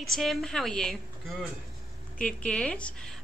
Hey Tim, how are you? Good. Good, good.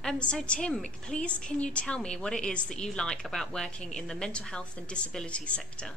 Um, so Tim, please can you tell me what it is that you like about working in the mental health and disability sector?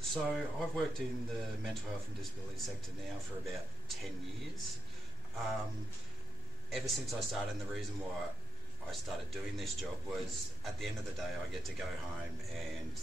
So I've worked in the mental health and disability sector now for about 10 years. Um, ever since I started, and the reason why I started doing this job was at the end of the day, I get to go home and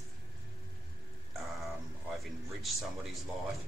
um, I've enriched somebody's life,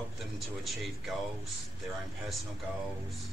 helped them to achieve goals, their own personal goals,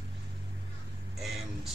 and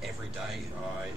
every day I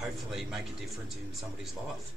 hopefully make a difference in somebody's life.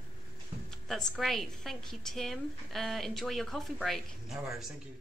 That's great. Thank you, Tim. Uh, enjoy your coffee break. No worries, thank you.